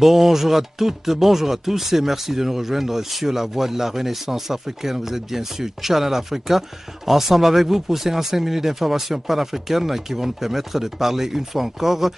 Bonjour à toutes, bonjour à tous et merci de nous rejoindre sur la voie de la Renaissance africaine. Vous êtes bien sûr Channel Africa. Ensemble avec vous pour 55 minutes d'informations panafricaines qui vont nous permettre de parler une fois encore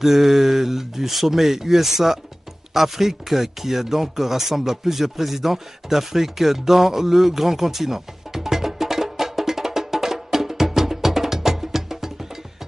du sommet USA Afrique qui donc rassemble plusieurs présidents d'Afrique dans le grand continent.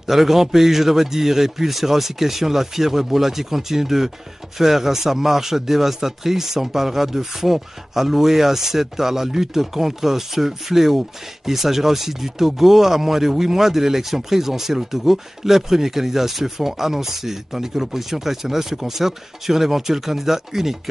Dans le grand pays, je devrais dire, et puis il sera aussi question de la fièvre Ebola qui continue de faire sa marche dévastatrice. On parlera de fonds alloués à, à la lutte contre ce fléau. Il s'agira aussi du Togo. À moins de huit mois de l'élection présidentielle au Togo, les premiers candidats se font annoncer, tandis que l'opposition traditionnelle se concerte sur un éventuel candidat unique.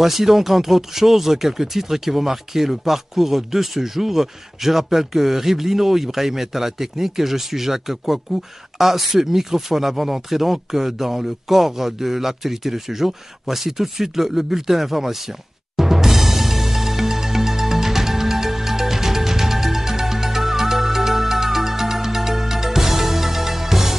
Voici donc, entre autres choses, quelques titres qui vont marquer le parcours de ce jour. Je rappelle que Riblino Ibrahim est à la technique. Je suis Jacques Kouakou à ce microphone. Avant d'entrer donc dans le corps de l'actualité de ce jour, voici tout de suite le, le bulletin d'information.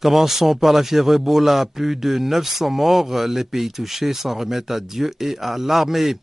Commençons par la fièvre Ebola. Plus de 900 morts. Les pays touchés s'en remettent à Dieu et à l'armée.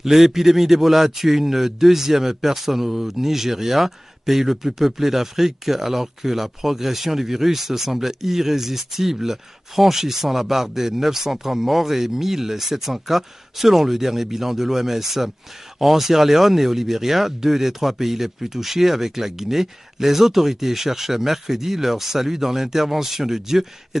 L'épidémie d'Ebola a tué une deuxième personne au Nigeria, pays le plus peuplé d'Afrique, alors que la progression du virus semblait irrésistible, franchissant la barre des 930 morts et 1700 cas selon le dernier bilan de l'OMS. En Sierra Leone et au Libéria, deux des trois pays les plus touchés avec la Guinée, les autorités cherchaient mercredi leur salut dans l'intervention de Dieu et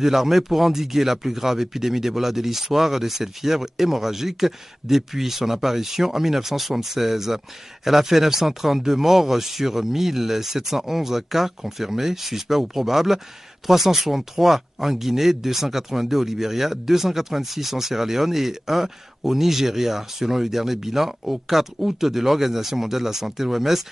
de l'armée pour endiguer la plus grave épidémie d'Ebola de l'histoire de cette fièvre hémorragique depuis son apparition en 1976. Elle a fait 932 morts sur 1711 cas confirmés, suspects ou probables. 363 en Guinée, 282 au Libéria, 286 en Sierra Leone et 1 au Nigeria, selon le dernier bilan au 4 août de l'Organisation mondiale de la santé, l'OMS,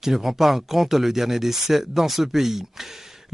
qui ne prend pas en compte le dernier décès dans ce pays.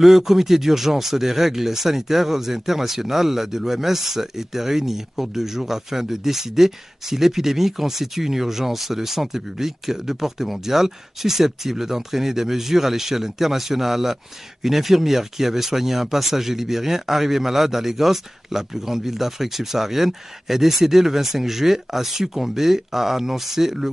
Le comité d'urgence des règles sanitaires internationales de l'OMS était réuni pour deux jours afin de décider si l'épidémie constitue une urgence de santé publique de portée mondiale susceptible d'entraîner des mesures à l'échelle internationale. Une infirmière qui avait soigné un passager libérien arrivé malade à Lagos, la plus grande ville d'Afrique subsaharienne, est décédée le 25 juillet, a succombé, a annoncé le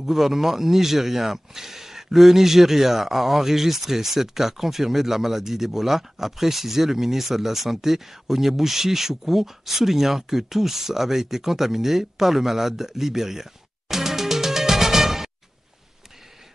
gouvernement nigérien. Le Nigeria a enregistré sept cas confirmés de la maladie d'Ebola, a précisé le ministre de la Santé Onyebushi Chukwu, soulignant que tous avaient été contaminés par le malade libérien.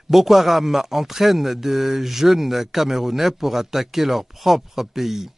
Boko Haram entraîne de jeunes Camerounais pour attaquer leur propre pays.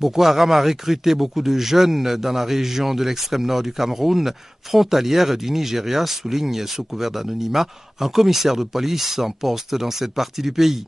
Boko Haram a recruté beaucoup de jeunes dans la région de l'extrême nord du Cameroun, frontalière du Nigeria, souligne sous couvert d'anonymat un commissaire de police en poste dans cette partie du pays.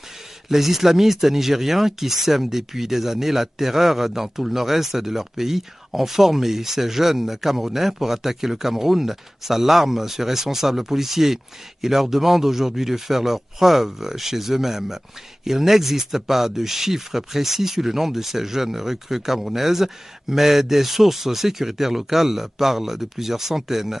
Les islamistes nigériens, qui sèment depuis des années la terreur dans tout le nord-est de leur pays, ont formé ces jeunes Camerounais pour attaquer le Cameroun, s'alarment ce responsable policier. Ils leur demandent aujourd'hui de faire leurs preuves chez eux-mêmes. Il n'existe pas de chiffres précis sur le nombre de ces jeunes recrues camerounaises, mais des sources sécuritaires locales parlent de plusieurs centaines.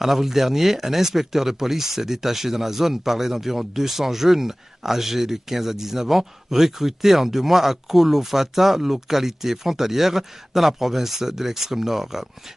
En avril dernier, un inspecteur de police détaché dans la zone parlait d'environ 200 jeunes âgés de 15 à 19 ans recrutés en deux mois à Kolofata, localité frontalière dans la province de l'extrême nord.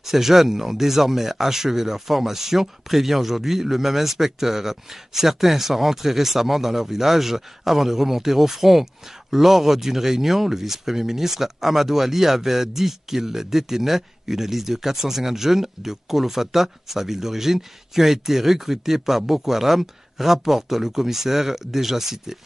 Ces jeunes ont désormais achevé leur formation, prévient aujourd'hui le même inspecteur. Certains sont rentrés récemment dans leur village avant de remonter au front. Lors d'une réunion, le vice-premier ministre Amadou Ali avait dit qu'il détenait une liste de 450 jeunes de Kolofata, sa ville d'origine, qui ont été recrutés par Boko Haram, rapporte le commissaire déjà cité.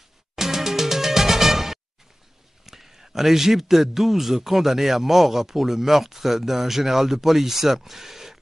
En Égypte, 12 condamnés à mort pour le meurtre d'un général de police.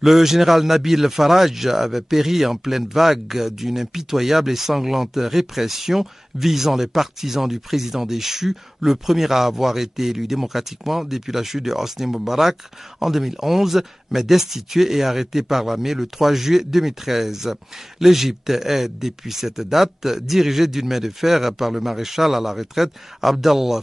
Le général Nabil Faraj avait péri en pleine vague d'une impitoyable et sanglante répression visant les partisans du président déchu, le premier à avoir été élu démocratiquement depuis la chute de Hosni Mubarak en 2011, mais destitué et arrêté par l'armée le 3 juillet 2013. L'Égypte est, depuis cette date, dirigée d'une main de fer par le maréchal à la retraite Abdel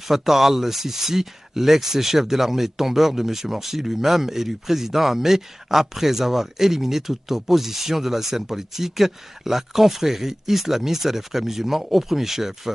Fattah al-Sisi, l'ex-chef de l'armée tombeur de M. Morsi lui-même élu président en mai après avoir éliminé toute opposition de la scène politique, la confrérie islamiste des frères musulmans au premier chef.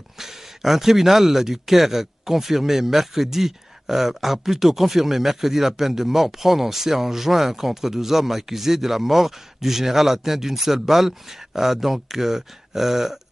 Un tribunal du Caire confirmé mercredi euh, a plutôt confirmé mercredi la peine de mort prononcée en juin contre 12 hommes accusés de la mort du général atteint d'une seule balle, euh, donc euh,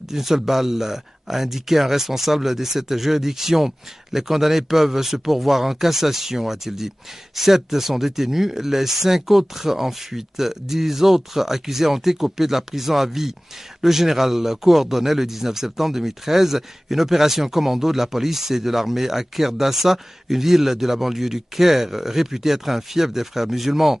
d'une seule balle a indiqué un responsable de cette juridiction. Les condamnés peuvent se pourvoir en cassation, a-t-il dit. Sept sont détenus, les cinq autres en fuite. Dix autres accusés ont écopé de la prison à vie. Le général coordonnait le 19 septembre 2013 une opération commando de la police et de l'armée à Kerdassa, une ville de la banlieue du Caire, réputée être un fief des frères musulmans.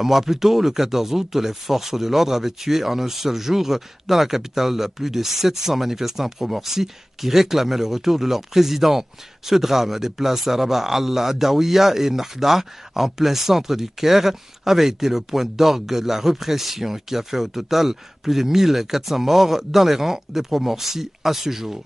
Un mois plus tôt, le 14 août, les forces de l'ordre avaient tué en un seul jour dans la capitale plus de 700 manifestants pro-Morsi qui réclamaient le retour de leur président. Ce drame des places Rabat al-Adawiya et Nahda, en plein centre du Caire, avait été le point d'orgue de la répression qui a fait au total plus de 1400 morts dans les rangs des pro-Morsi à ce jour.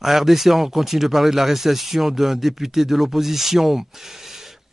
À RDC, on continue de parler de l'arrestation d'un député de l'opposition.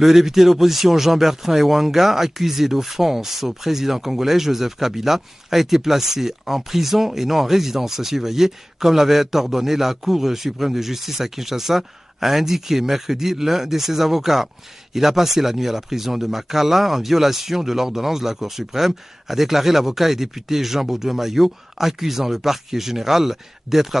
Le député de l'opposition Jean-Bertrand Ewanga, accusé d'offense au président congolais Joseph Kabila, a été placé en prison et non en résidence surveillée, comme l'avait ordonné la Cour suprême de justice à Kinshasa a indiqué mercredi l'un de ses avocats. Il a passé la nuit à la prison de Makala en violation de l'ordonnance de la Cour suprême, a déclaré l'avocat et député Jean Baudouin Maillot, accusant le parquet général d'être à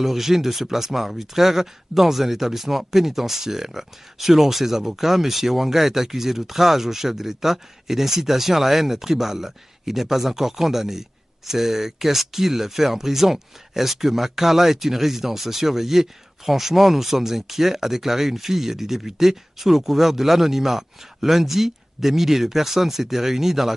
l'origine de ce placement arbitraire dans un établissement pénitentiaire. Selon ses avocats, M. Wanga est accusé d'outrage au chef de l'État et d'incitation à la haine tribale. Il n'est pas encore condamné c'est qu'est-ce qu'il fait en prison? Est-ce que Makala est une résidence surveillée Franchement, nous sommes inquiets, a déclaré une fille du député sous le couvert de l'anonymat. Lundi, des milliers de personnes s'étaient réunies dans la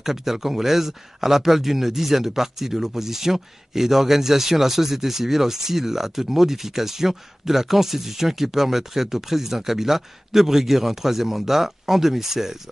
capitale congolaise à l'appel d'une dizaine de partis de l'opposition et d'organisations de la société civile hostiles à toute modification de la constitution qui permettrait au président Kabila de briguer un troisième mandat en 2016.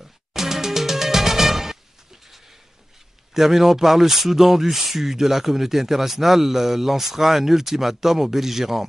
Terminons par le Soudan du Sud. La communauté internationale euh, lancera un ultimatum aux belligérants.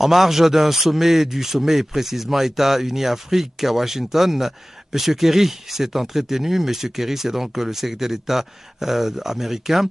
En marge d'un sommet du sommet précisément États-Unis-Afrique à Washington, M. Kerry s'est entretenu, M. Kerry c'est donc le secrétaire d'État euh, américain,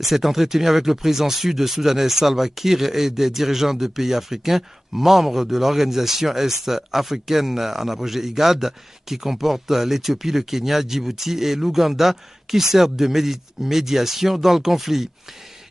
s'est entretenu avec le président sud-soudanais Salva Kiir et des dirigeants de pays africains, membres de l'organisation est-africaine en abrégé IGAD, qui comporte l'Éthiopie, le Kenya, Djibouti et l'Ouganda, qui servent de médiation dans le conflit.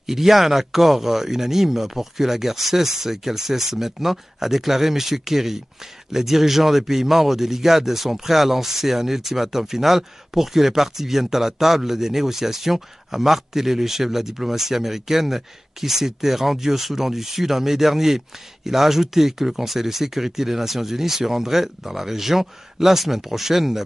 Il y a un accord euh, unanime pour que la guerre cesse et qu'elle cesse maintenant, a déclaré M. Kerry. Les dirigeants des pays membres de l'IGAD sont prêts à lancer un ultimatum final pour que les partis viennent à la table des négociations, a martelé le chef de la diplomatie américaine qui s'était rendu au Soudan du Sud en mai dernier. Il a ajouté que le Conseil de sécurité des Nations Unies se rendrait dans la région la semaine prochaine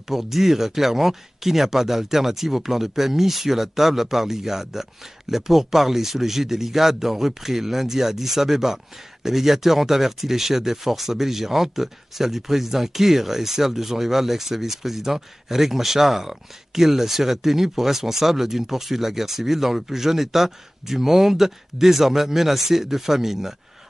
pour dire clairement qu'il n'y a pas d'alternative au plan de paix mis sur la table par l'IGAD. Les pourparlers sous l'égide de l'IGAD ont repris lundi à Addis Abeba. Les médiateurs ont averti les chefs des forces belligérantes, celle du président Kir et celle de son rival, l'ex-vice-président Eric Machar, qu'ils seraient tenus pour responsables d'une poursuite de la guerre civile dans le plus jeune État du monde, désormais menacé de famine.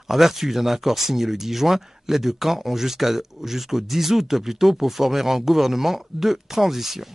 En vertu d'un accord signé le 10 juin, les deux camps ont jusqu'au 10 août plutôt pour former un gouvernement de transition.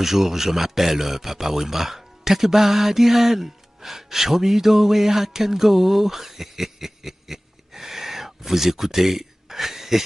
Bonjour, je m'appelle euh, Papa Wimba. Take a body hand. Show me the way I can go. Vous écoutez?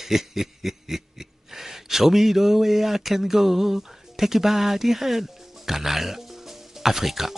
Show me the way I can go. Take a body hand. Canal Africa.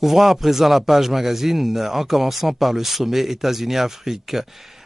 Ouvrons à présent la page magazine en commençant par le sommet États-Unis-Afrique.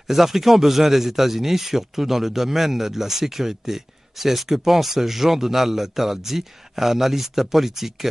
Les Africains ont besoin des États-Unis, surtout dans le domaine de la sécurité. C'est ce que pense Jean-Donald Taladzi, analyste politique.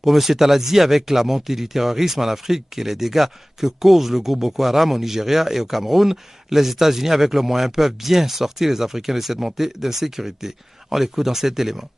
Pour M. Taladzi, avec la montée du terrorisme en Afrique et les dégâts que cause le groupe Boko Haram au Nigeria et au Cameroun, les États-Unis, avec le moyen, peuvent bien sortir les Africains de cette montée d'insécurité. On l'écoute dans cet élément.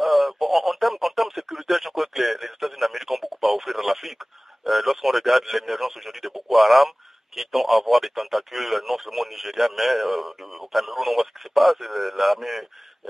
Euh, en, termes, sécuritaires, je crois que les, États-Unis d'Amérique ont beaucoup à offrir à l'Afrique. Euh, lorsqu'on regarde l'émergence aujourd'hui de Boko Haram, qui tend à avoir des tentacules non seulement au Nigeria, mais euh, au Cameroun, on voit ce qui se passe.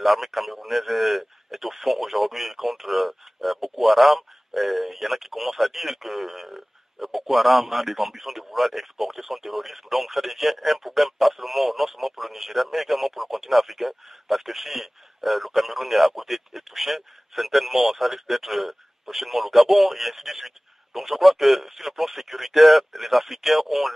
L'armée camerounaise est, au fond aujourd'hui contre Boko Haram. Il y en a qui commencent à dire que Boko Haram a des ambitions de vouloir exporter son terrorisme. Donc ça devient un problème pas seulement, non seulement pour le Nigeria, mais également pour le continent africain. Parce que si euh, le Cameroun est à côté est touché, certainement ça risque d'être euh, prochainement le Gabon et ainsi de suite. Donc je crois que sur le plan sécuritaire, les Africains ont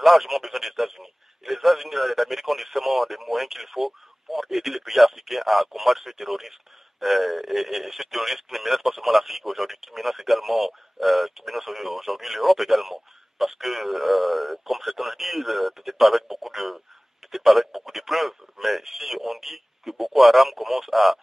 largement besoin des États-Unis. Les États-Unis d'Amérique ont nécessairement des moyens qu'il faut pour aider les pays africains à combattre ce terrorisme. Euh, et, ce terrorisme ne menace pas seulement l'Afrique aujourd'hui, qui menace également, euh, qui menace aujourd'hui l'Europe également. Parce que, euh, comme certains le disent, peut-être pas avec beaucoup de peut-être pas avec beaucoup de preuves, mais si on dit que Boko Haram commence à,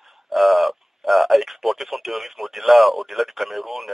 exporter son terrorisme au-delà au-delà du Cameroun,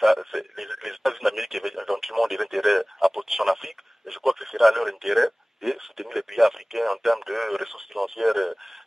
ça, les, États-Unis d'Amérique éventuellement des intérêts à protéger en Afrique, et je crois que ce sera à leur intérêt de soutenir les pays africains en termes de ressources financières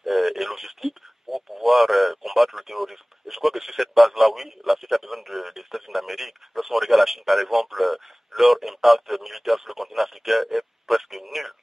et logistiques pour pouvoir euh, combattre le terrorisme. Et je crois que sur cette base-là, oui, l'Afrique a besoin des États-Unis d'Amérique. Lorsqu'on regarde la Chine, par exemple, euh, leur impact militaire sur le continent africain est presque nul,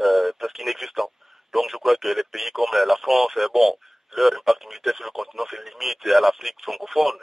euh, presque inexistant. Donc je crois que les pays comme la France, bon, leur impact militaire sur le continent se limite à l'Afrique francophone,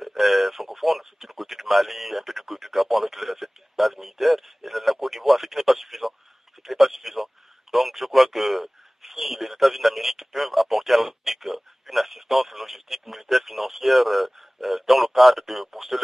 francophone, c'est du côté du Mali, un peu du, côté du Gabon avec cette base militaire, et la Côte d'Ivoire, ce qui n'est pas suffisant. Ce qui n'est pas suffisant. Donc je crois que si les États-Unis d'Amérique peuvent apporter à l'Afrique une assistance logistique, militaire, financière euh, euh, dans le cadre de booster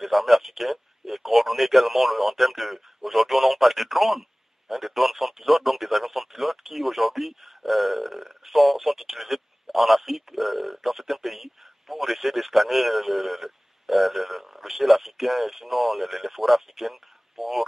les, armées africaines et coordonner également en termes de... Aujourd'hui, on parle de drones, hein, des drones sans pilote, donc des avions sans pilote qui aujourd'hui euh, sont, utilisés en Afrique, dans certains pays, pour essayer de scanner le, ciel africain sinon les, forêts africaines pour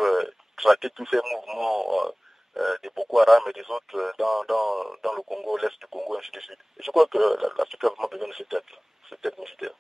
traquer tous ces mouvements euh, des Boko Haram et des autres euh, dans le Congo, l'Est du Congo, ainsi de suite. je crois que l'Afrique a vraiment besoin de cette aide, cette aide militaire.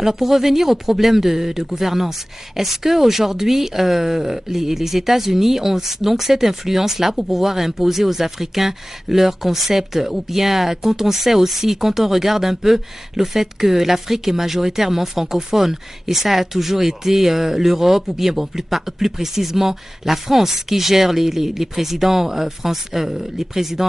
Alors pour revenir au problème de, gouvernance, est-ce que aujourd'hui euh, les, États-Unis ont donc cette influence-là pour pouvoir imposer aux Africains leurs concepts, ou bien quand on sait aussi, quand on regarde un peu le fait que l'Afrique est majoritairement francophone et ça a toujours été euh, l'Europe ou bien bon plus plus précisément la France qui gère les, les, présidents euh, France, les présidents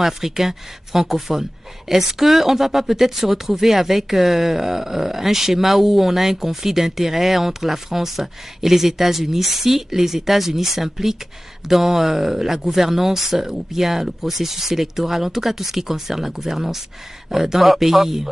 africains francophones. Est-ce que on ne va pas peut-être se retrouver avec un schéma où on a un conflit d'intérêts entre la France et les États-Unis si les États-Unis s'impliquent dans euh, la gouvernance ou bien le processus électoral, en tout cas tout ce qui concerne la gouvernance euh, dans les pays.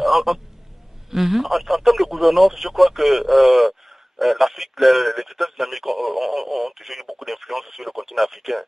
Mhm. En, termes de gouvernance, je crois que euh, l'Afrique, les, États-Unis ont, toujours eu beaucoup d'influence sur le continent africain.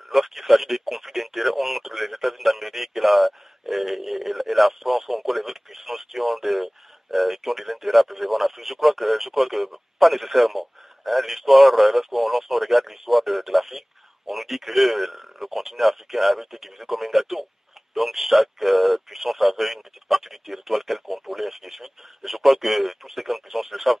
Lorsqu'il s'agit des conflits d'intérêts entre les États-Unis d'Amérique et la, et, la France ou encore les autres puissances qui ont des, euh, qui ont des intérêts à préserver en Afrique. Je crois que, je crois que pas nécessairement. Hein, l'histoire, euh, lorsqu'on regarde l'histoire de, l'Afrique, on nous dit que le, continent africain avait été divisé comme un gâteau. Donc chaque euh, puissance avait une petite partie du territoire qu'elle contrôlait, ainsi de suite. Et je crois que tous ces grandes puissances le savent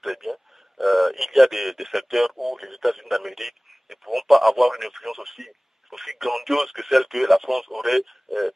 très bien. il y a des, secteurs où les États-Unis d'Amérique ne pourront pas avoir une influence aussi aussi grandiose que celle que la France aurait,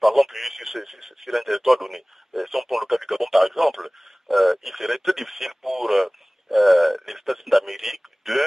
par exemple, eu sur, un territoire donné. si on prend le cas du Gabon, par exemple, euh, il serait très difficile pour euh, euh, les États-Unis d'Amérique de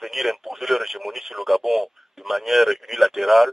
venir imposer leur hégémonie sur le Gabon de manière unilatérale,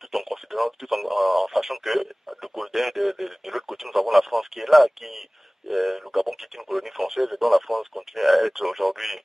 tout en considérant, tout en, sachant que de, l'autre côté, nous avons la France qui est là, qui le Gabon qui est une colonie française et dont la France continue à être aujourd'hui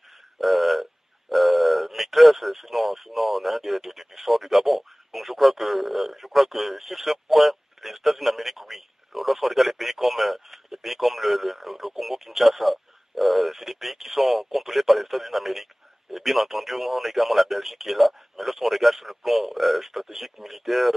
maîtresse, sinon, sinon hein, du sort du Gabon. Donc je crois que je crois que sur ce point, les États-Unis d'Amérique, oui, lorsqu'on regarde les pays comme, euh, les pays comme le, Congo-Kinshasa, euh, c'est des pays qui sont contrôlés par les États-Unis d'Amérique. Et bien entendu, on a également la Belgique qui est là. Mais lorsqu'on regarde sur le plan euh, stratégique, militaire,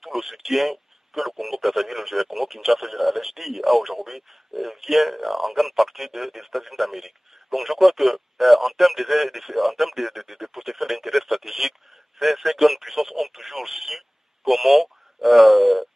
tout le soutien que le Congo Brazzaville, le Congo Kinshasa, je dis, a aujourd'hui, vient en grande partie des États-Unis d'Amérique. Donc je crois que en termes de, termes de, de protection d'intérêts stratégiques, ces, ces, grandes puissances ont toujours su comment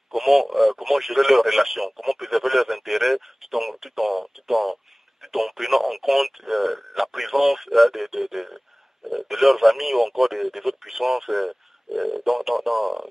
comment, comment gérer leurs relations, comment préserver leurs intérêts tout en, tout en, tout en, tout en prenant en compte la présence de, de, leurs amis ou encore des, autres puissances dans,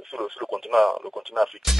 sur, le, continent, le continent africain.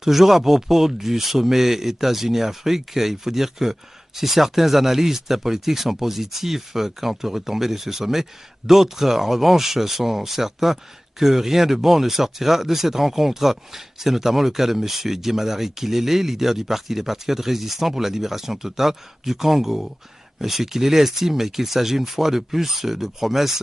Toujours à propos du sommet États-Unis-Afrique, il faut dire que si certains analystes politiques sont positifs quant aux retombées de ce sommet, d'autres, en revanche, sont certains que rien de bon ne sortira de cette rencontre. C'est notamment le cas de M. Djemadari Kilele, leader du Parti des Patriotes résistants pour la libération totale du Congo. M. Kilele estime qu'il s'agit une fois de plus de promesses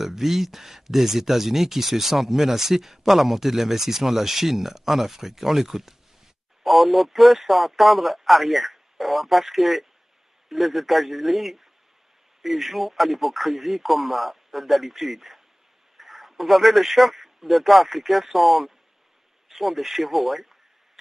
vides des États-Unis qui se sentent menacés par la montée de l'investissement de la Chine en Afrique. On l'écoute on ne peut s'entendre à rien. Euh, parce que les États-Unis, jouent à l'hypocrisie comme euh, d'habitude. Vous savez, les chefs d'État africains sont, sont des chevaux, hein,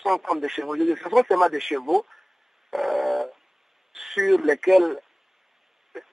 sont comme des chevaux. ce sont seulement des chevaux euh, sur lesquels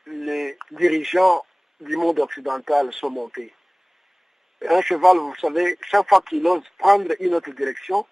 les dirigeants du monde occidental sont montés. Un cheval, vous savez, chaque fois qu'il ose prendre une autre direction,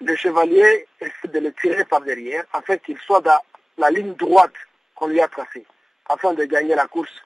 le chevalier essaie de le tirer par derrière afin qu'il soit dans la ligne droite qu'on lui a tracée, afin de gagner la course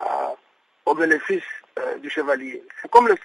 euh, au bénéfice euh, du chevalier. C'est comme le,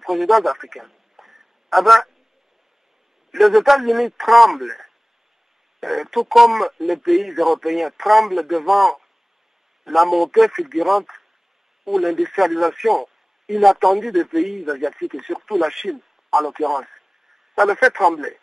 président africain. Ah ben, les États-Unis tremblent, euh, tout comme les pays européens tremblent devant la montée fulgurante ou l'industrialisation inattendue des pays asiatiques et surtout la Chine en l'occurrence ça le fait trembler.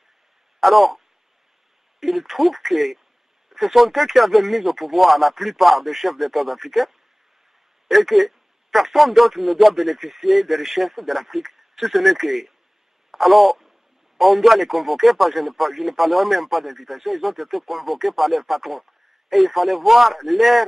Alors, il trouve que ce sont eux qui avaient mis au pouvoir la plupart des chefs d'État africains et que personne d'autre ne doit bénéficier des richesses de l'Afrique si ce n'est que. Alors, on doit les convoquer, parce que je ne, parlerai même pas d'invitation, ils ont été convoqués par leur patron. Et il fallait voir l'air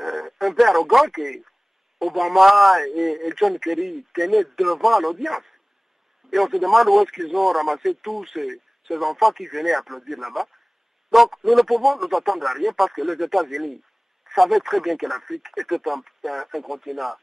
euh, un peu arrogant que Obama et John Kerry tenaient devant l'audience. Et on se demande où est-ce qu'ils ont ramassé tous ces, enfants qui venaient applaudir là-bas. Donc, nous ne pouvons nous attendre à rien parce que les États-Unis savaient très bien que l'Afrique était un, continent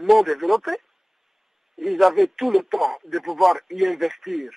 non développé. Ils avaient tout le temps de pouvoir y investir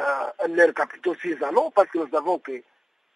euh, leurs capitaux s'ils en parce que nous savons que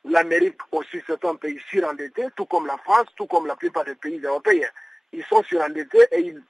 l'Amérique aussi c'est un pays surendetté, tout comme la France, tout comme la plupart des pays européens. Ils sont surendettés et ils,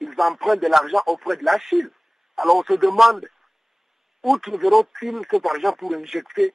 ils empruntent de l'argent auprès de la Chine. Alors on se demande où trouveront-ils cet argent pour injecter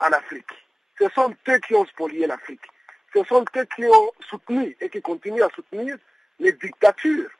en Afrique Ce sont eux qui ont spolié l'Afrique. Ce sont eux qui ont soutenu et qui continuent à soutenir les dictatures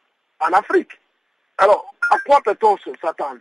en Afrique. Alors, à quoi peut-on s'attendre?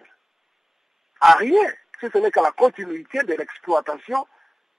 À rien, si ce n'est qu'à la continuité de l'exploitation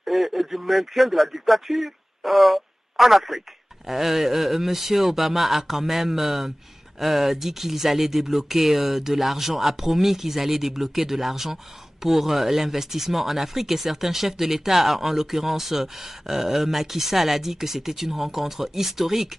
et, du maintien de la dictature euh, en Afrique. Euh, euh, Monsieur Obama a quand même euh, dit qu'ils allaient débloquer euh, de l'argent, a promis qu'ils allaient débloquer de l'argent pour euh, l'investissement en Afrique et certains chefs de l'État, en l'occurrence Macky Sall, a dit que c'était une rencontre historique.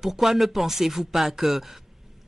pourquoi ne pensez-vous pas que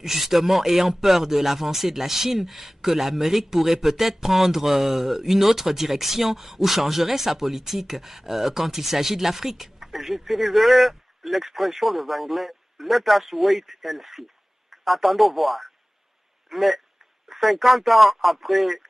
justement ayant peur de l'avancée de la Chine, que l'Amérique pourrait peut-être prendre une autre direction ou changerait sa politique quand il s'agit de l'Afrique? J'utiliserai l'expression des Anglais, let us wait and see attendons voir. Mais 50 ans après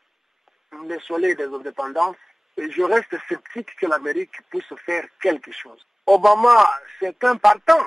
le soleil des indépendances, je reste sceptique que l'Amérique puisse faire quelque chose. Obama, c'est un partant.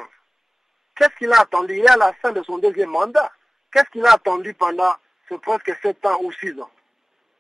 Qu'est-ce qu'il a attendu? Il est à la fin de son deuxième mandat. Qu'est-ce qu'il a attendu pendant ce presque 7 ans ou 6 ans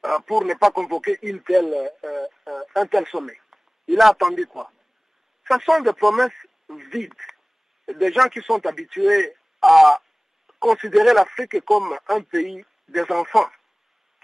euh, pour ne pas convoquer euh, euh, un tel sommet? Il a attendu quoi? Ce sont des promesses vides. Des gens qui sont habitués à considérer l'Afrique comme un pays des enfants,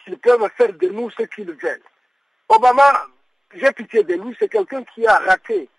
qu'ils peuvent faire de nous ce qu'ils veulent. Obama, j'ai pitié de lui, c'est quelqu'un qui a raté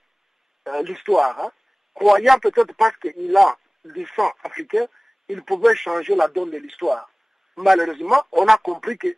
euh, l'histoire, hein. croyant peut-être parce qu'il a du sang africain, il pouvait changer la donne de l'histoire. Malheureusement, on a compris que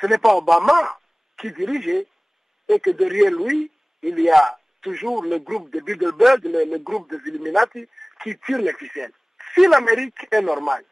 ce n'est pas Obama qui dirigeait et que derrière lui, il y a toujours le groupe de Bilderberg, le, le groupe des Illuminati qui tire les ficelles. Si l'Amérique est normale,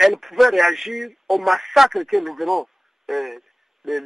elle pouvait réagir au massacre que nous venons euh, de,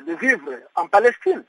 de, vivre en Palestine.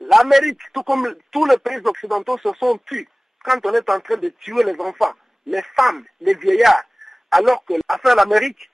L'Amérique, tout comme tous les pays occidentaux, se sont tués quand on est en train de tuer les enfants, les femmes, les vieillards, alors que l'affaire l'Amérique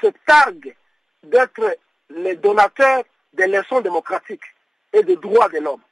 se targue d'être les donateurs des leçons démocratiques et des droits de l'homme.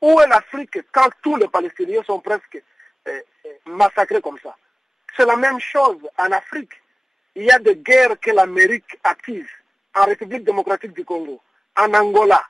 Où est l'Afrique quand tous les Palestiniens sont presque euh, euh, massacrés comme ça? C'est la même chose en Afrique. Il y a des guerres que l'Amérique attise en République démocratique du Congo, en Angola,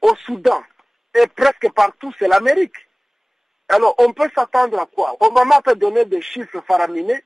au Soudan, et presque partout, c'est l'Amérique. Alors, on peut s'attendre à quoi? Obama peut donner des chiffres faraminés,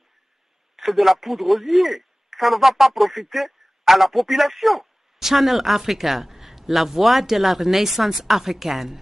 c'est de la poudre aux yeux. Ça ne va pas profiter à la population. Channel Africa, la voix de la renaissance africaine.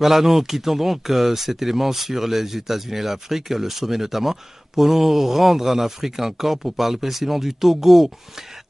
Voilà, nous quittons donc euh, cet élément sur les États-Unis et l'Afrique, le sommet notamment, pour nous rendre en Afrique encore pour parler précisément du Togo.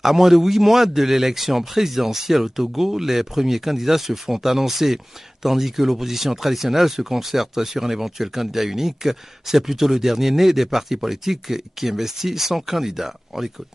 À moins de huit mois de l'élection présidentielle au Togo, les premiers candidats se font annoncer, tandis que l'opposition traditionnelle se concerte sur un éventuel candidat unique. C'est plutôt le dernier né des partis politiques qui investit son candidat. On l'écoute.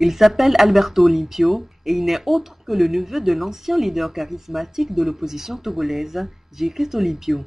Il s'appelle Alberto Olimpio et il n'est autre que le neveu de l'ancien leader charismatique de l'opposition togolaise, J. Olimpio.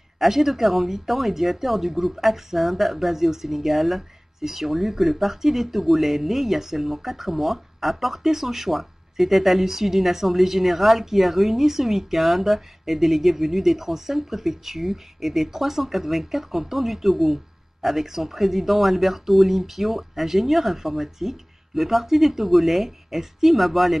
Âgé de 48 ans et directeur du groupe Accend basé au Sénégal, c'est sur lui que le Parti des Togolais, né il y a seulement quatre mois, a porté son choix. C'était à l'issue d'une assemblée générale qui a réuni ce week-end les délégués venus des 35 préfectures et des 384 cantons du Togo. Avec son président Alberto Olimpio, ingénieur informatique, le Parti des Togolais estime avoir les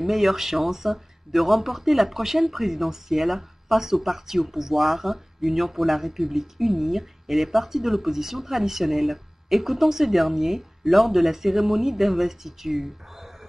meilleures chances de remporter la prochaine présidentielle face aux partis au pouvoir, l'Union pour la République unie et les partis de l'opposition traditionnelle. Écoutons ce dernier lors de la cérémonie d'investiture.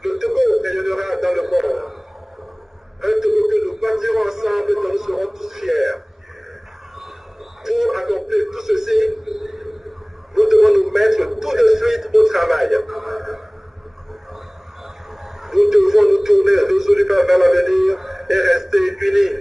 Le Togo rayonnera dans le monde. Un Togo que nous bâtirons ensemble dont nous serons tous fiers. Pour accomplir tout ceci, nous devons nous mettre tout de suite au travail. Nous devons nous tourner résolument vers l'avenir et rester unis.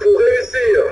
Pour réussir,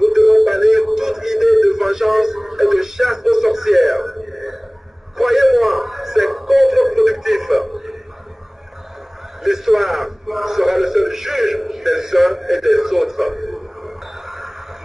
nous devons bannir toute idée de vengeance et de chasse aux sorcières. Croyez-moi, c'est contre-productif. L'histoire sera le seul juge des uns et des autres.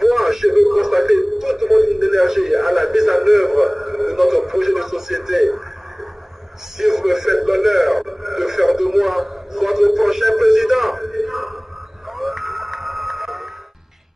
Moi, je veux constater toute mon énergie à la mise en œuvre de notre projet de société si vous me faites l'honneur de faire de moi votre prochain président.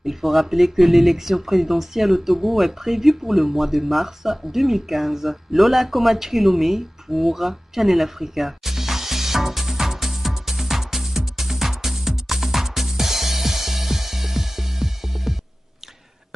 Il faut que l'élection présidentielle au Togo est prévue pour le mois de mars 2015. Lola Komachrilome pour Channel Africa.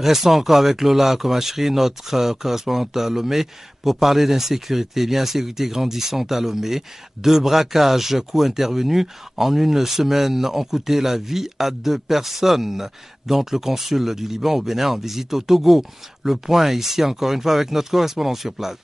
Restons encore avec Lola Komachri, notre euh, correspondante à Lomé, pour parler d'insécurité. Bien, insécurité grandissante à Lomé. Deux braquages, coups intervenus en une semaine ont coûté la vie à deux personnes, dont le consul du Liban au Bénin en visite au Togo. Le point ici encore une fois avec notre correspondant sur place.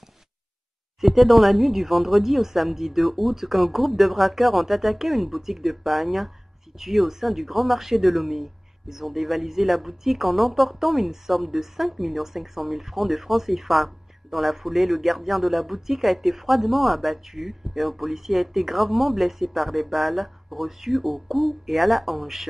C'était dans la nuit du vendredi au samedi 2 août qu'un groupe de braqueurs ont attaqué une boutique de pagne située au sein du grand marché de Lomé. Ils ont dévalisé la boutique en emportant une somme de 5 500 000 francs de francs CFA. Dans la foulée, le gardien de la boutique a été froidement abattu et un policier a été gravement blessé par des balles reçues au cou et à la hanche.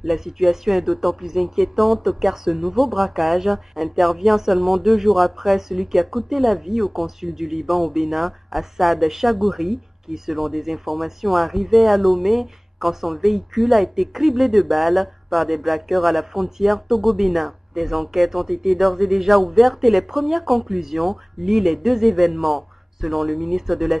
La situation est d'autant plus inquiétante car ce nouveau braquage intervient seulement deux jours après celui qui a coûté la vie au consul du Liban au Bénin, Assad Chagouri, qui selon des informations arrivait à Lomé quand son véhicule a été criblé de balles par des braqueurs à la frontière Togo-Bénin. Des enquêtes ont été d'ores et déjà ouvertes et les premières conclusions lient les deux événements. Selon le ministre de la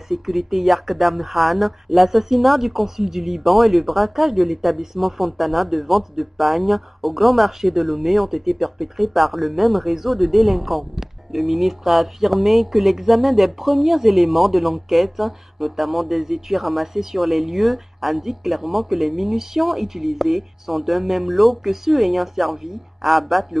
Sécurité Yark Damhan, l'assassinat du consul du Liban et le braquage de l'établissement Fontana de vente de pagne au grand marché de Lomé ont été perpétrés par le même réseau de délinquants. Le ministre a affirmé que l'examen des premiers éléments de l'enquête, notamment des études ramassées sur les lieux, indique clairement que les munitions utilisées sont d'un même lot que ceux ayant servi à abattre le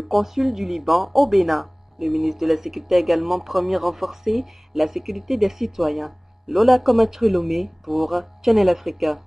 consul du Liban au Bénin. Le ministre de la Sécurité a également promis renforcer la sécurité des citoyens. Lola Komatrilomé pour Channel Africa.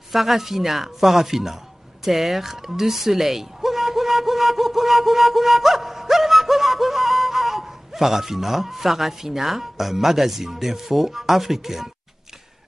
Farafina. Farafina. Terre de soleil. Farafina, Farafina, un magazine d'infos africaine.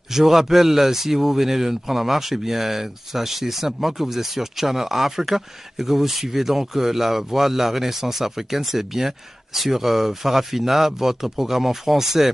Je vous rappelle, euh, si vous venez de nous prendre en marche, eh bien, sachez simplement que vous êtes sur Channel Africa et que vous suivez donc euh, la voie de la Renaissance africaine. C'est bien sur euh, Farafina, votre programme en français.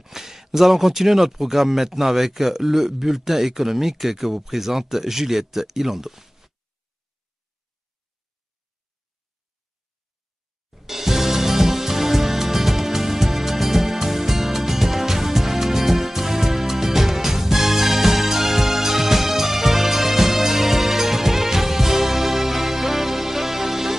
Nous allons continuer notre programme maintenant avec le bulletin économique que vous présente Juliette Ilando.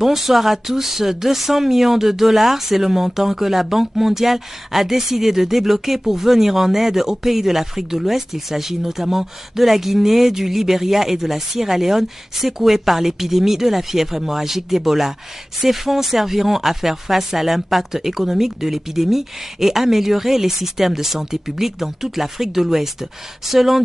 Bonsoir à tous. 200 millions de dollars, c'est le montant que la Banque mondiale a décidé de débloquer pour venir en aide aux pays de l'Afrique de l'Ouest. Il s'agit notamment de la Guinée, du Libéria et de la Sierra Leone, secoués par l'épidémie de la fièvre hémorragique d'Ebola. Ces fonds serviront à faire face à l'impact économique de l'épidémie et améliorer les systèmes de santé publique dans toute l'Afrique de l'Ouest. Selon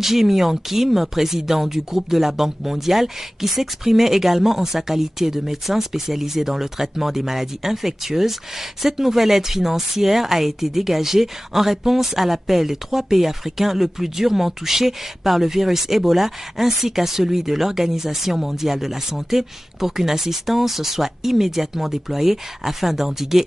Jim Yong Kim, président du groupe de la Banque mondiale, qui s'exprimait également en sa qualité de médecin spécialisé dans le traitement des maladies infectieuses, cette nouvelle aide financière a été dégagée en réponse à l'appel des trois pays africains le plus durement touchés par le virus Ebola ainsi qu'à celui de l'Organisation mondiale de la santé pour qu'une assistance soit immédiatement déployée afin d'endiguer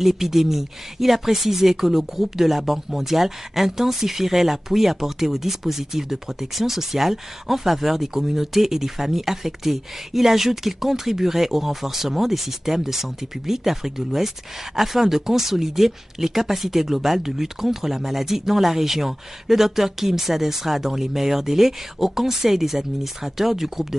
l'épidémie. Il a précisé que le groupe de la Banque mondiale intensifierait l'appui apporté aux dispositifs de protection sociale en faveur des communautés et des familles affectées. Il ajoute qu'il contribuerait au renforcement des système de santé publique d'Afrique de l'Ouest afin de consolider les capacités globales de lutte contre la maladie dans la région. Le Dr Kim s'adressera dans les meilleurs délais au Conseil des administrateurs du groupe de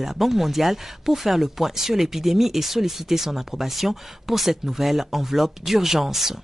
la Banque mondiale pour faire le point sur l'épidémie et solliciter son approbation pour cette nouvelle enveloppe d'urgence.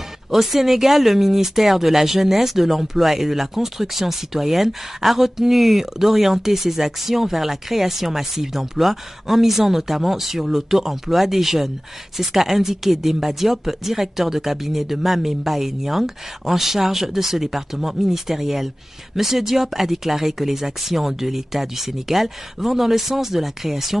Au Sénégal, le ministère de la Jeunesse, de l'Emploi et de la Construction citoyenne a retenu d'orienter ses actions vers la création massive d'emplois en misant notamment sur l'auto-emploi des jeunes. C'est ce qu'a indiqué Demba Diop, directeur de cabinet de Mamemba et Nyang, en charge de ce département ministériel. Monsieur Diop a déclaré que les actions de l'État du Sénégal vont dans le sens de la création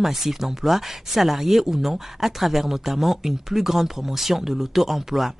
massive d'emplois, salariés ou non, à travers notamment une plus grande promotion de l'auto-emploi.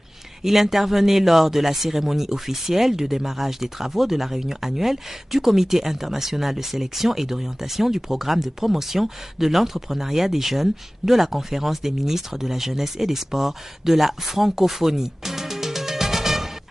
Il intervenait lors de la cérémonie officielle de démarrage des travaux de la réunion annuelle du Comité international de sélection et d'orientation du programme de promotion de l'entrepreneuriat des jeunes de la conférence des ministres de la jeunesse et des sports de la francophonie.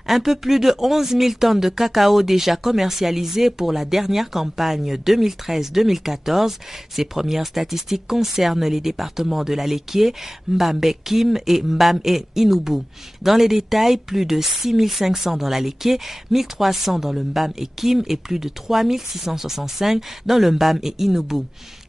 Un peu plus de 11 000 tonnes de cacao déjà commercialisées pour la dernière campagne 2013-2014. Ces premières statistiques concernent les départements de la Lequier, Mbambe Kim et Mbam et Inubu. Dans les détails, plus de 6 500 dans la Lequier, 1300 dans le Mbam et Kim et plus de 3 665 dans le Mbam et Inubu.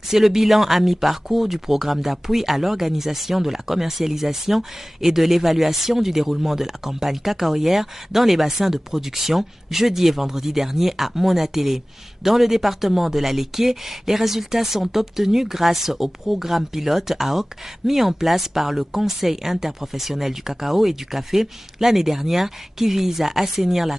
C'est le bilan à mi-parcours du programme d'appui à l'organisation de la commercialisation et de l'évaluation du déroulement de la campagne cacaoyère dans les bassins de production jeudi et vendredi dernier à Monatélé. Dans le département de la Léquier, les résultats sont obtenus grâce au programme pilote AOC mis en place par le Conseil interprofessionnel du cacao et du café l'année dernière qui vise à assainir la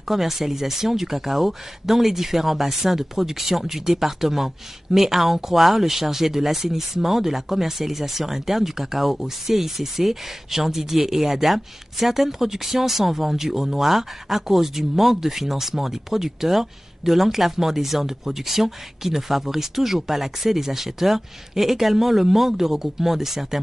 commercialisation du cacao dans les différents bassins de production du département. Mais à en croire le chargé de l'assainissement de la commercialisation interne du cacao au CICC, Jean-Didier et Ada, certaines productions sont vendues au noir à cause du manque de financement des producteurs, de l'enclavement des zones de production qui ne favorise toujours pas l'accès des acheteurs et également le manque de regroupement de certains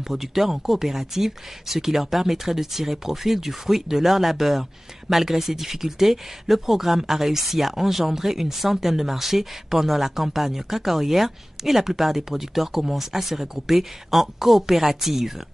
producteurs en coopérative, ce qui leur permettrait de tirer profit du fruit de leur labeur. Malgré ces difficultés, le programme a réussi à engendrer une centaine de marchés pendant la campagne cacaoyère et la plupart des producteurs commencent à se regrouper en coopérative.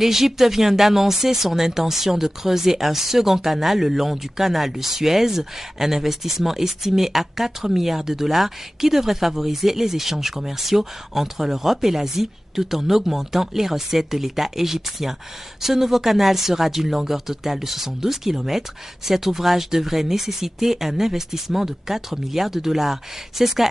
L'Égypte vient d'annoncer son intention de creuser un second canal le long du canal de Suez, un investissement estimé à 4 milliards de dollars qui devrait favoriser les échanges commerciaux entre l'Europe et l'Asie tout en augmentant les recettes de l'État égyptien. Ce nouveau canal sera d'une longueur totale de 72 km. Cet ouvrage devrait nécessiter un investissement de 4 milliards de dollars. C'est ce qu'a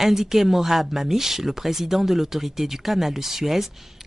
indiqué Mohab Mamish, le président de l'autorité du canal de Suez,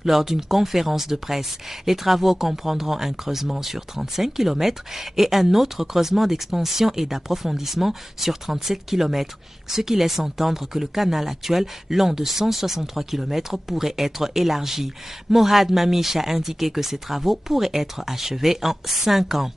lors d'une conférence de presse. Les travaux comprendront un creusement sur 35 km et un autre creusement d'expansion et d'approfondissement sur 37 km, ce qui laisse entendre que le canal actuel, long de 163 km, pourrait être élargi. Mohad Mamish a indiqué que ces travaux pourraient être achevés en 5 ans.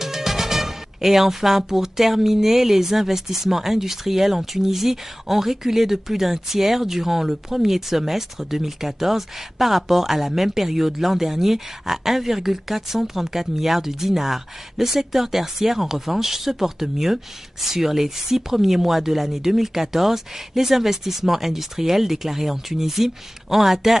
Et enfin, pour terminer, les investissements industriels en Tunisie ont reculé de plus d'un tiers durant le premier semestre 2014 par rapport à la même période l'an dernier à 1,434 milliards de dinars. Le secteur tertiaire, en revanche, se porte mieux. Sur les six premiers mois de l'année 2014, les investissements industriels déclarés en Tunisie ont atteint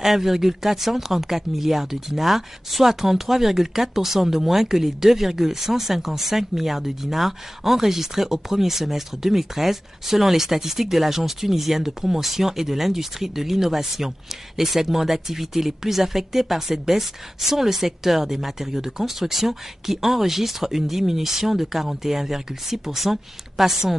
1,434 milliards de dinars, soit 33,4% de moins que les 2,155 milliards de dinars enregistrés au premier semestre 2013 selon les statistiques de l'Agence tunisienne de promotion et de l'industrie de l'innovation. Les segments d'activité les plus affectés par cette baisse sont le secteur des matériaux de construction qui enregistre une diminution de 41,6%, passant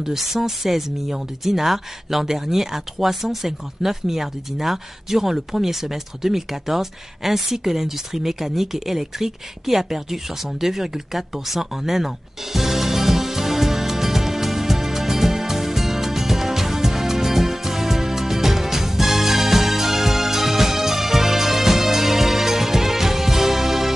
de 116 millions de dinars l'an dernier à 359 milliards de dinars durant le premier semestre 2014, ainsi que l'industrie mécanique et électrique qui a perdu 62,4% en un an.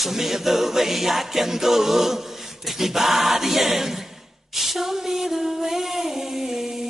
Show me the way I can go. Take me by the end. Show me the way.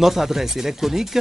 Notre adresse électronique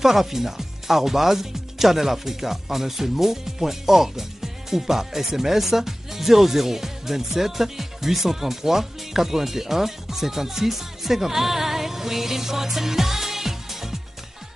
farafina.channelafrica en un seul ou par SMS 0027 833 81 56 59.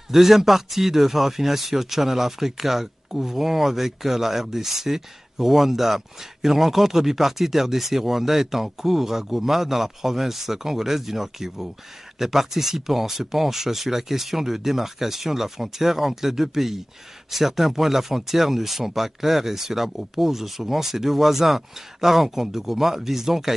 Deuxième partie de Farafina sur Channel Africa. Couvrons avec la RDC Rwanda. Une rencontre bipartite RDC-Rwanda est en cours à Goma, dans la province congolaise du Nord Kivu. Les participants se penchent sur la question de démarcation de la frontière entre les deux pays. Certains points de la frontière ne sont pas clairs et cela oppose souvent ces deux voisins. La rencontre de Goma vise donc à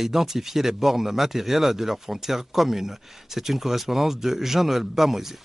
identifier les bornes matérielles de leurs frontières communes. C'est une correspondance de Jean-Noël Bamoisé.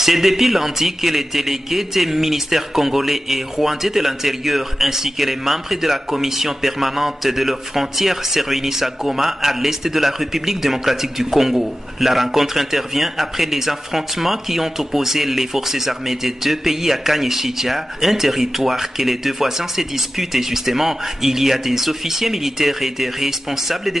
C'est depuis lundi que les délégués des ministères congolais et rwandais de l'Intérieur ainsi que les membres de la commission permanente de leurs frontières se réunissent à Goma à l'est de la République démocratique du Congo. La rencontre intervient après les affrontements qui ont opposé les forces armées des deux pays à Kanyeshidja, un territoire que les deux voisins se disputent et justement, il y a des officiers militaires et des responsables des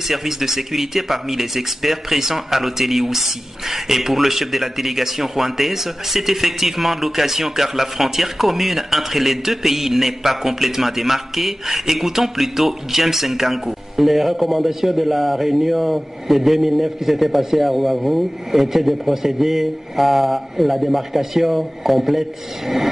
services de sécurité parmi les experts présents à l'hôtel aussi. Et pour le chef de la délégation rwandaise, c'est effectivement l'occasion car la frontière commune entre les deux pays n'est pas complètement démarquée. Écoutons plutôt James Ngango. Les recommandations de la réunion de 2009 qui s'était passée à Ruavu étaient de procéder à la démarcation complète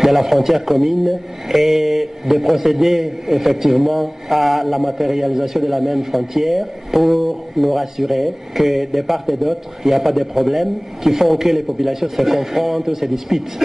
de la frontière commune et de procéder effectivement à la matérialisation de la même frontière pour nous rassurer que de part et d'autre, il n'y a pas de problème qui font que les populations se confrontent ou se disputent.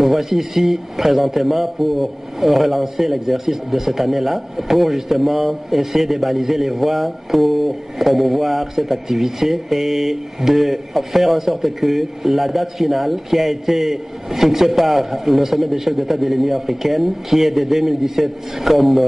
Nous voici ici présentement pour relancer l'exercice de cette année-là, pour justement essayer de baliser les voies pour promouvoir cette activité et de faire en sorte que la date finale qui a été fixée par le sommet des chefs d'État de l'Union africaine, qui est de 2017 comme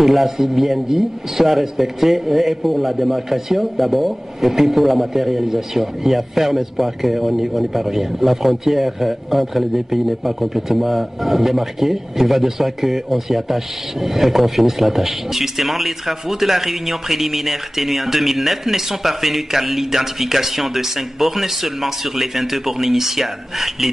il l'a si bien dit, soit respectée et pour la démarcation d'abord et puis pour la matérialisation. Il y a ferme espoir qu'on on y parvient. La frontière entre les deux pays n'est pas complètement démarquée. Il va de soi qu'on s'y attache et qu'on finisse la tâche. Justement, les travaux de la réunion préliminaire tenue en 2009 ne sont parvenus qu'à l'identification de 5 bornes seulement sur les 22 bornes initiales. Les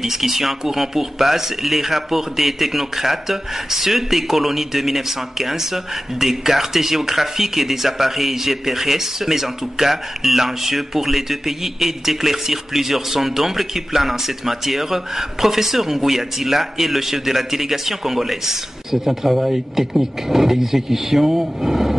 discussions en courant pour base les rapports des technocrates, ceux des colonies de 1915, des cartes géographiques et des appareils GPRS, mais en tout cas, l'enjeu pour les deux pays est d'éclaircir plusieurs zones d'ombre qui planent en cette matière. Professeur Nguya Dila est le chef de la délégation congolaise. C'est un travail technique d'exécution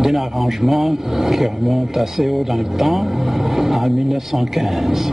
d'un arrangement qui remonte assez haut dans le temps, en 1915.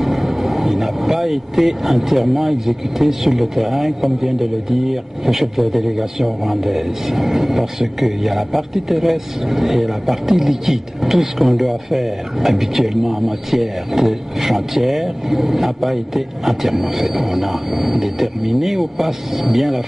N'a pas été entièrement exécuté sur le terrain, comme vient de le dire le chef de la délégation rwandaise, parce qu'il y a la partie terrestre et la partie liquide. Tout ce qu'on doit faire habituellement en matière de frontières n'a pas été entièrement fait. On a déterminé où passe bien la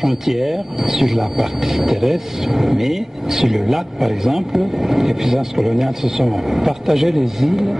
frontière sur la partie terrestre, mais sur le lac, par exemple, les puissances coloniales se sont partagées les îles.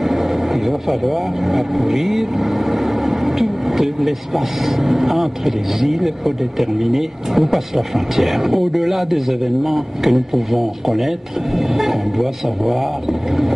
Il va falloir parcourir tout l'espace entre les îles pour déterminer où passe la frontière. Au-delà des événements que nous pouvons connaître, on doit savoir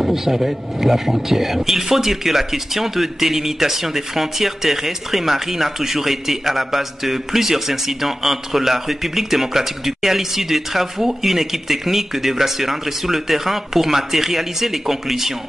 où s'arrête la frontière. Il faut dire que la question de délimitation des frontières terrestres et marines a toujours été à la base de plusieurs incidents entre la République démocratique du et à l'issue des travaux, une équipe technique devra se rendre sur le terrain pour matérialiser les conclusions.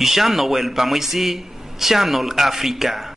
Jean-Noël Bamoisé, Channel Africa.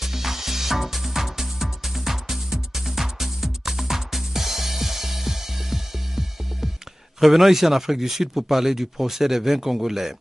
Revenons ici en Afrique du Sud pour parler du procès des 20 Congolais.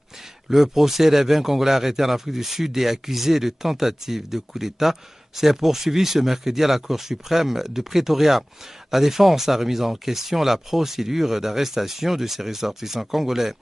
Le procès des 20 Congolais arrêtés en Afrique du Sud et accusés de tentative de coup d'État s'est poursuivi ce mercredi à la Cour suprême de Pretoria. La défense a remis en question la procédure d'arrestation de ces ressortissants congolais.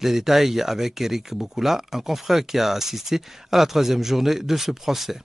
Les détails avec Eric Boukoula, un confrère qui a assisté à la troisième journée de ce procès.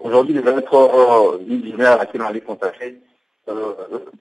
Aujourd'hui, va être euh, à laquelle on allait consacrer, euh,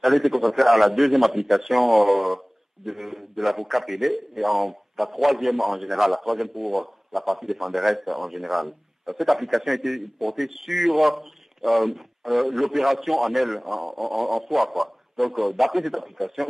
ça a été consacré à la deuxième application euh, de, de l'avocat PD et en, la troisième en général, la troisième pour la partie défenderesse en général. Cette application a été portée sur euh, euh, l'opération en elle, en, soi. Quoi. Donc, euh, d'après cette application,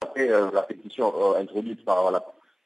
d'après euh, la pétition euh, introduite par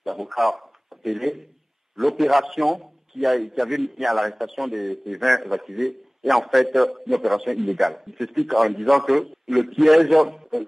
l'avocat PD, l'opération qui, qui avait mis à l'arrestation des, des 20 accusés est en fait une opération illégale. Il s'explique en disant que le piège,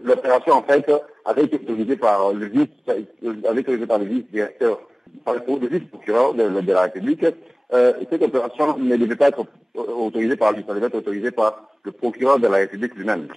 l'opération en fait avait été autorisée par le vice, avait été par le vice-directeur, par le vice-procureur de, la République. Euh, cette opération ne devait pas être autorisée par lui, ça devait être autorisé par le procureur de la République lui-même.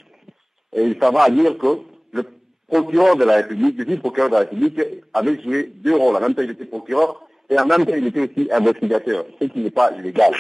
Et s'en va dire que le procureur de la République, le vice-procureur de la République, avait joué deux rôles. En même temps, il était procureur et en même temps, il était aussi investigateur, ce qui n'est pas illégal.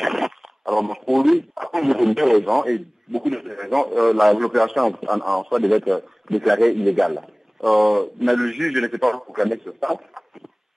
Alors pour lui, à cause de deux raisons, et beaucoup de raisons, euh, l'opération en, en, soi devait être déclarée illégale. Euh, mais le juge ne s'est pas proclamé sur ça.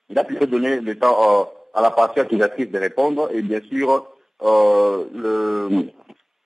Il a plutôt donné le temps euh, à la partie accusatrice de répondre, et bien sûr, euh,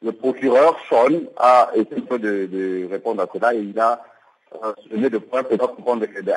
le, procureur, Sean, a essayé de, de, répondre à cela, et il a euh, donné de points pour comprendre que de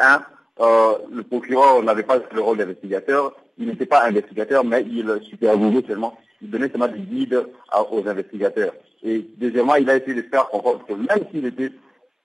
euh, le procureur n'avait pas le rôle d'investigateur, il n'était pas investigateur, mais il supervisait seulement, il donnait seulement des guides aux investigateurs. Et deuxièmement, il a essayé de faire comprendre que même s'il était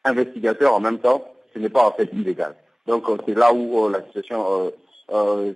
investigateur en même temps, ce n'est pas en fait illégal. Donc euh, c'est là où la situation euh.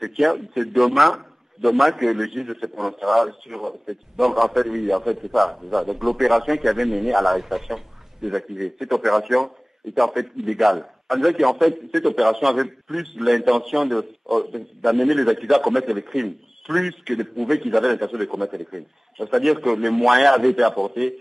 C'est demain, demain que le juge se prononcera sur. Donc en fait, oui, en fait c'est ça. Donc l'opération qui avait mené à l'arrestation des accusés. Cette opération était en fait illégale. Dirait qu'en fait, cette opération avait plus l'intention d'amener de, les accusés à commettre les crimes, plus que de prouver qu'ils avaient l'intention de commettre les crimes. C'est-à-dire que les moyens avaient été apportés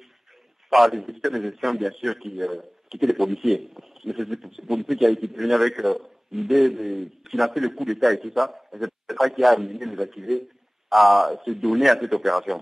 par les gestion, bien sûr, qui, euh, qui étaient les policiers. Mais c'est ces policiers qui a été venu avec euh, l'idée de financer le coup d'État et tout ça. C'est ça qui a amené les accusés à se donner à cette opération.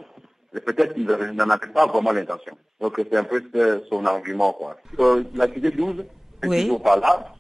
Peut-être qu'ils n'en avaient pas vraiment l'intention. Donc c'est un peu son argument. quoi. Euh, L'accusé 12 n'est oui. toujours pas là.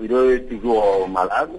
Il est toujours malade.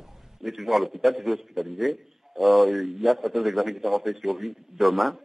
Il est toujours à l'hôpital, toujours hospitalisé. Euh, il y a certains examens qui seront faits sur lui demain.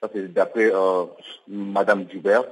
Ça, c'est d'après euh, Madame Dubert,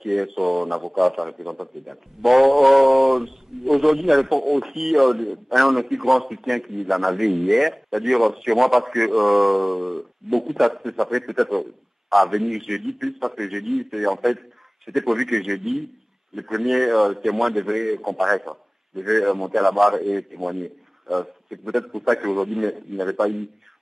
qui est son avocat, sa représentante légale. Bon, euh, aujourd'hui, il y avait aussi euh, un aussi grand soutien qu'il en avait hier, c'est-à-dire sûrement parce que euh, beaucoup ça, ça peut-être à venir jeudi, plus parce que jeudi, c'est en fait, c'était prévu que jeudi, le premier euh, témoin devrait comparaître, devait euh, monter à la barre et témoigner. Euh, c'est peut-être pour ça qu'aujourd'hui, il n'y avait pas eu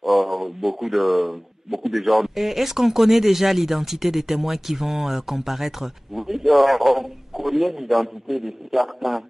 beaucoup de beaucoup de gens. Est-ce qu'on connaît déjà l'identité des témoins qui vont comparaître? Oui, on connaît l'identité de certains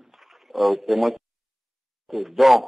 témoins dont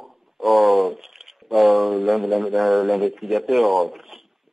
l'investigateur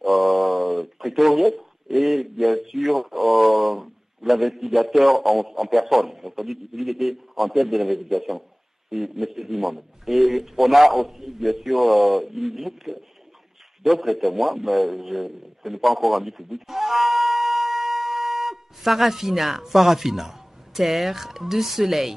euh, prétorieux et bien sûr euh, l'investigateur en, en, personne. C'est-à-dire qu'il était en tête de l'investigation, c'est M. Simon. Et on a aussi bien sûr euh, une liste d'autres témoins, mais je, ce n'est pas encore rendu public. Farafina. Farafina. Terre de soleil.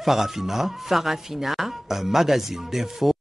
Farafina. Farafina. Un magazine d'infos.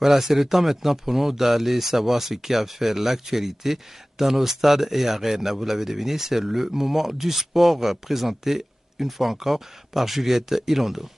Voilà, c'est le temps maintenant pour nous d'aller savoir ce qui a fait l'actualité dans nos stades et arènes. Vous l'avez deviné, c'est le moment du sport présenté une fois encore par Juliette Ilondo.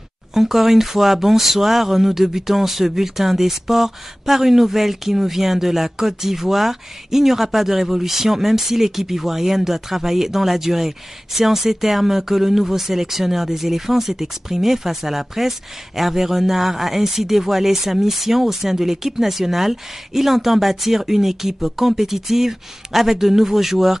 Encore une fois, bonsoir. Nous débutons ce bulletin des sports par une nouvelle qui nous vient de la Côte d'Ivoire. Il n'y aura pas de révolution même si l'équipe ivoirienne doit travailler dans la durée. C'est en ces termes que le nouveau sélectionneur des éléphants s'est exprimé face à la presse. Hervé Renard a ainsi dévoilé sa mission au sein de l'équipe nationale. Il entend bâtir une équipe compétitive avec de nouveaux joueurs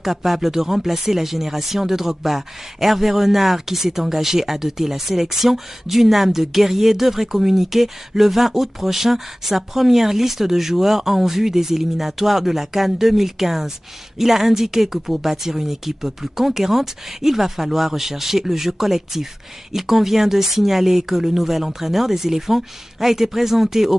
capables de remplacer la génération de Drogba. Hervé Renard qui s'est engagé à doter la sélection d'une de guerrier devrait communiquer le 20 août prochain sa première liste de joueurs en vue des éliminatoires de la Cannes 2015. Il a indiqué que pour bâtir une équipe plus conquérante, il va falloir rechercher le jeu collectif. Il convient de signaler que le nouvel entraîneur des éléphants a été présenté au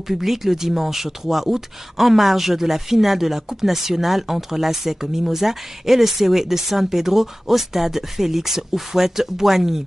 public le dimanche 3 août en marge de la finale de la Coupe nationale entre l'ASEC Mimosa et le CEW de San Pedro au stade Félix Oufouette-Boigny.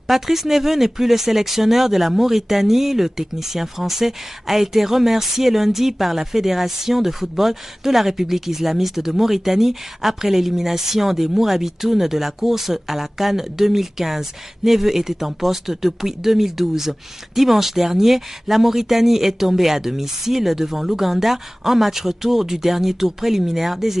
Patrice Neveu n'est plus le sélectionneur de la Mauritanie. Le technicien français a été remercié lundi par la Fédération de football de la République islamiste de Mauritanie après l'élimination des Mourabitounes de la course à la Cannes 2015. Neveu était en poste depuis 2012. Dimanche dernier, la Mauritanie est tombée à domicile devant l'Ouganda en match retour du dernier tour préliminaire des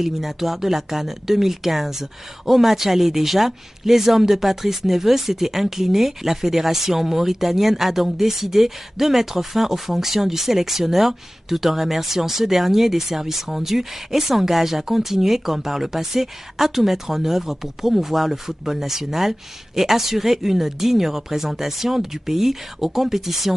éliminatoires de la Cannes 2015. Au match aller déjà, les hommes de Patrice Neveu s'étaient inclinés la fédération mauritanienne a donc décidé de mettre fin aux fonctions du sélectionneur tout en remerciant ce dernier des services rendus et s'engage à continuer comme par le passé à tout mettre en œuvre pour promouvoir le football national et assurer une digne représentation du pays aux compétitions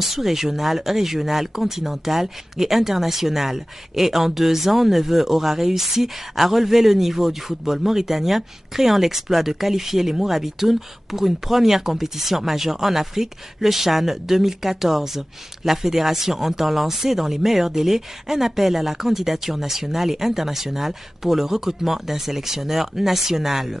sous-régionales, régionales, continentales et internationales. Et en deux ans, Neveu aura réussi à relever le niveau du football mauritanien, créant l'exploit de qualifier les Mourabitounes pour une première compétition majeur en Afrique, le Chan 2014. La fédération entend lancer dans les meilleurs délais un appel à la candidature nationale et internationale pour le recrutement d'un sélectionneur national.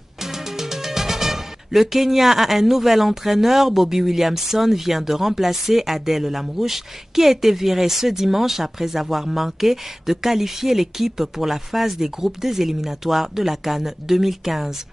Le Kenya a un nouvel entraîneur. Bobby Williamson vient de remplacer Adèle Lamrouche qui a été viré ce dimanche après avoir manqué de qualifier l'équipe pour la phase des groupes des éliminatoires de la Cannes 2015.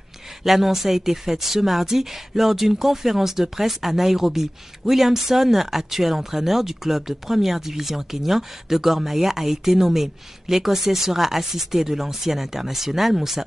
L'annonce a été faite ce mardi lors d'une conférence de presse à Nairobi. Williamson, actuel entraîneur du club de première division kenyan de Gormaya, a été nommé. L'Écossais sera assisté de l'ancien international Moussa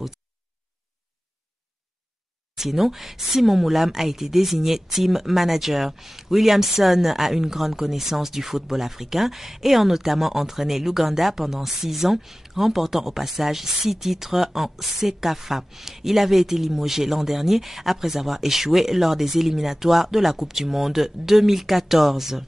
Sinon, Simon Moulam a été désigné team manager. Williamson a une grande connaissance du football africain et a notamment entraîné l'Ouganda pendant six ans, remportant au passage six titres en CECAFA. Il avait été limogé l'an dernier après avoir échoué lors des éliminatoires de la Coupe du Monde 2014.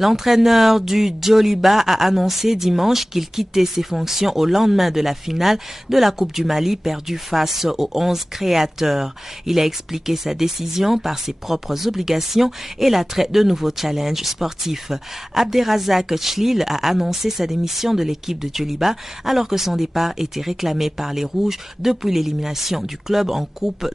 L'entraîneur du Djoliba a annoncé dimanche qu'il quittait ses fonctions au lendemain de la finale de la Coupe du Mali perdue face aux 11 créateurs. Il a expliqué sa décision par ses propres obligations et l'attrait de nouveaux challenges sportifs. Abderrazak Chlil a annoncé sa démission de l'équipe de Djoliba alors que son départ était réclamé par les Rouges depuis l'élimination du club en Coupe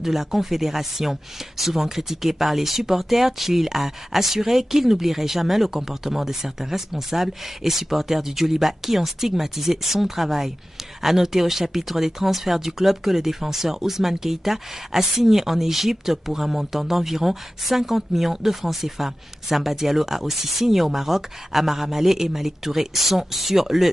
de la Confédération. Souvent critiqué par les supporters, Chlil a assuré qu'il n'oublierait jamais le comportement de certains responsables et supporters du Djoliba qui ont stigmatisé son travail. À noter au chapitre des transferts du club que le défenseur Ousmane Keita a signé en Égypte pour un montant d'environ 50 millions de francs CFA. Samba Diallo a aussi signé au Maroc. Amara Malé et Malik Touré sont sur le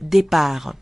départ.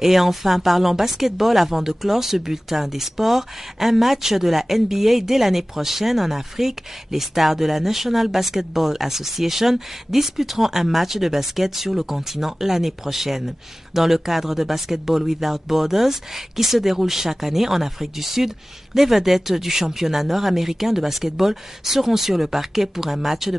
Et enfin, parlons basketball avant de clore ce bulletin des sports, un match de la NBA dès l'année prochaine en Afrique. Les stars de la National Basketball Association disputeront un match de basket sur le continent l'année prochaine. Dans le cadre de Basketball Without Borders, qui se déroule chaque année en Afrique du Sud, les vedettes du championnat nord-américain de basketball seront sur le parquet pour un match de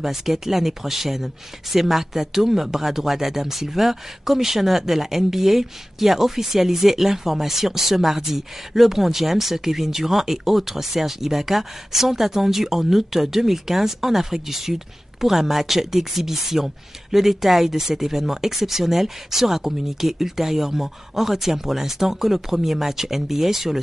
basket l'année prochaine. C'est Mark Tatum, bras droit d'Adam Silver, commissionnaire de la NBA, qui a officialisé l'information ce mardi. LeBron James, Kevin Durant et autres Serge Ibaka sont attendus en août 2015 en Afrique du Sud pour un match d'exhibition. Le détail de cet événement exceptionnel sera communiqué ultérieurement. On retient pour l'instant que le premier match NBA sur le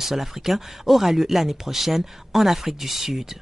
sol africain aura lieu l'année prochaine en Afrique du Sud.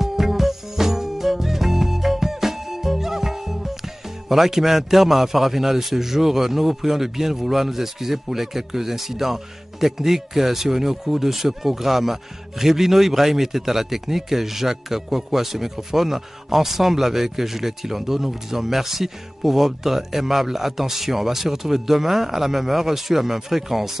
Qui met un terme à Farafina de ce jour. Nous vous prions de bien vouloir nous excuser pour les quelques incidents techniques survenus au cours de ce programme. Rivlino Ibrahim était à la technique, Jacques Kouakou à ce microphone. Ensemble avec Juliette Ilondo, nous vous disons merci pour votre aimable attention. On va se retrouver demain à la même heure sur la même fréquence.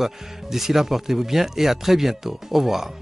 D'ici là, portez-vous bien et à très bientôt. Au revoir.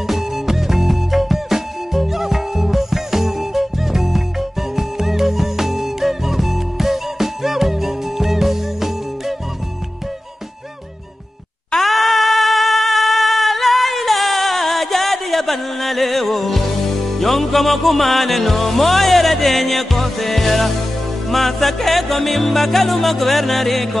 Kaluma guvernare ko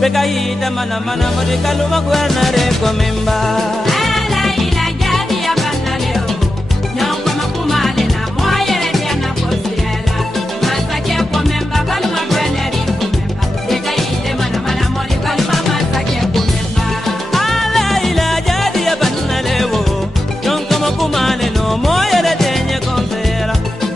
bekayita mana mana mode kaluma guvernare ko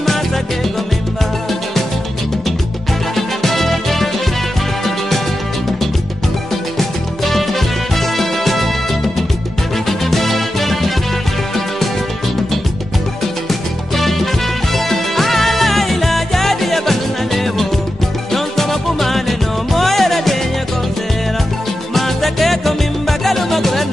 masa que comer.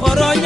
خورای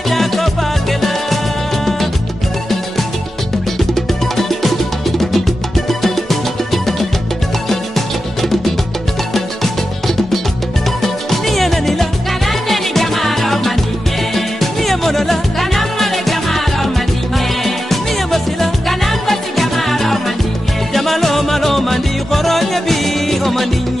maninha